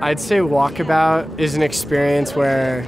I'd say walkabout is an experience where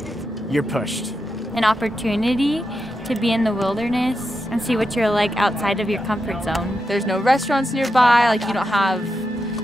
you're pushed. An opportunity to be in the wilderness and see what you're like outside of your comfort zone. There's no restaurants nearby, like you don't have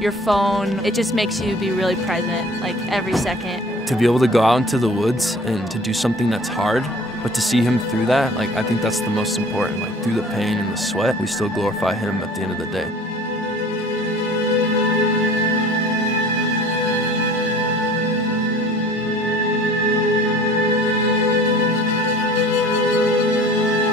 your phone. It just makes you be really present, like every second. To be able to go out into the woods and to do something that's hard, but to see him through that, like I think that's the most important. Like through the pain and the sweat, we still glorify him at the end of the day.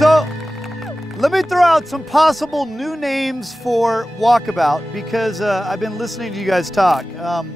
So, let me throw out some possible new names for Walkabout because uh, I've been listening to you guys talk. Um,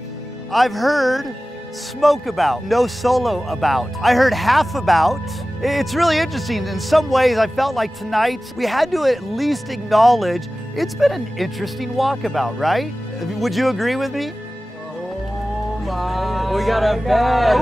I've heard Smoke About, No Solo About. I heard Half About. It's really interesting. In some ways, I felt like tonight we had to at least acknowledge it's been an interesting walkabout, right? Would you agree with me? Oh my. We got a bed.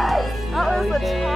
That was the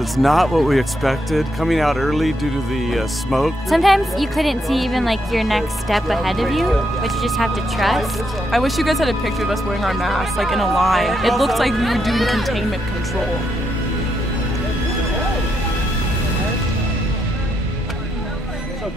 It's not what we expected. Coming out early due to the uh, smoke. Sometimes you couldn't see even like your next step ahead of you, but you just have to trust. I wish you guys had a picture of us wearing our masks, like in a line. It looks like we were doing containment control.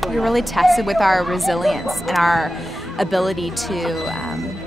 We were really tested with our resilience and our ability to um,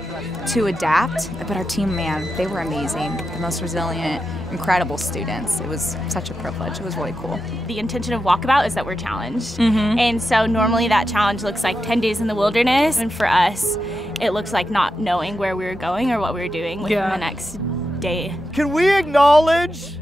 to adapt. But our team, man, they were amazing. The most resilient, incredible students. It was such a privilege. It was really cool. The intention of Walkabout is that we're challenged. And so normally that challenge looks like 10 days in the wilderness. And for us, it looks like not knowing where we were going or what we were doing within Yeah. the next day. Can we acknowledge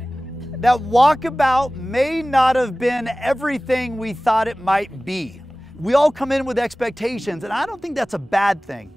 that walkabout may not have been everything we thought it might be? We all come in with expectations, and I don't think that's a bad thing.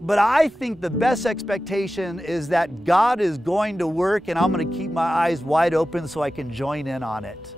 But I think the best expectation is that God is going to work, and I'm going to keep my eyes wide open so I can join in on it.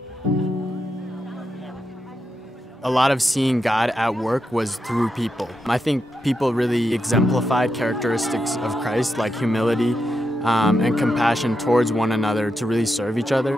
A lot of seeing God at work was through people. I think people really exemplified characteristics of Christ, like humility um, and compassion towards one another to really serve each other.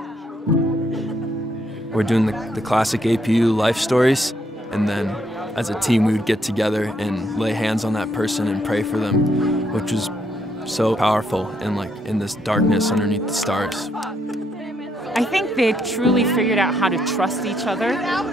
We're doing the, the classic APU life stories, and then as a team, we would get together and lay hands on that person and pray for them, which was so powerful and like in this darkness underneath the stars. I think they truly figured out how to trust each other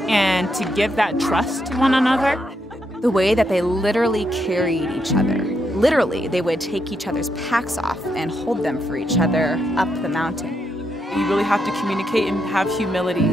and to give that trust to one another. The way that they literally carried each other. Literally, they would take each other's packs off and hold them for each other up the mountain. You really have to communicate and have humility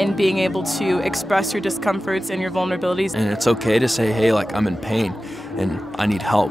in being able to express your discomforts and your vulnerabilities. And it's okay to say, hey, like I'm in pain and I need help.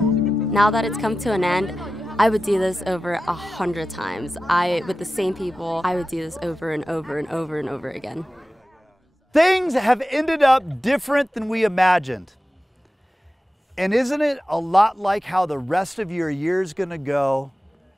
Now that it's come to an end, I would do this over a hundred times. I, with the same people, I would do this over and over and over and over again. Things have ended up different than we imagined. And isn't it a lot like how the rest of your year is going to go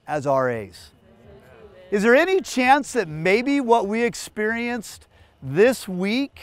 as RAs? Is there any chance that maybe what we experienced this week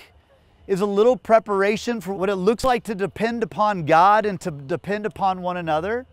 is a little preparation for what it looks like to depend upon God and to depend upon one another?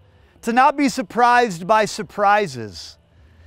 To not be surprised by surprises,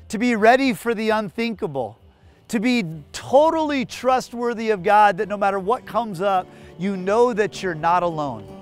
to be ready for the unthinkable, to be totally trustworthy of God that no matter what comes up, you know that you're not alone.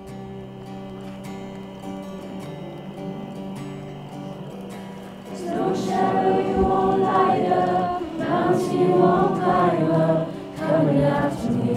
You coming after me.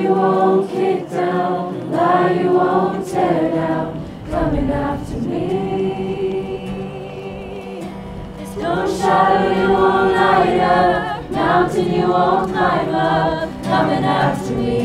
You won't kick down, lie you won't tear down, coming after me. Shadow you won't light up, mountain you won't climb up, coming after me.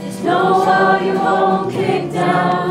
There's no wall you won't kick down,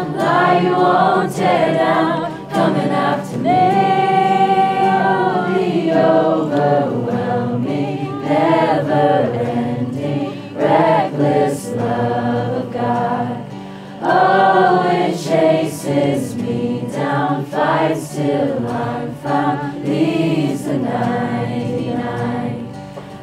till I'm found leaves the ninety-nine.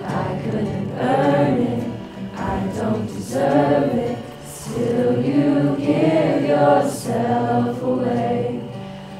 I couldn't earn it, I don't deserve it, still you give yourself away.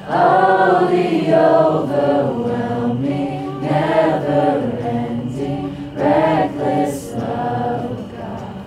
Oh, the overwhelming, never-ending, reckless love of God.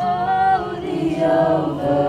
Oh, the overwhelming.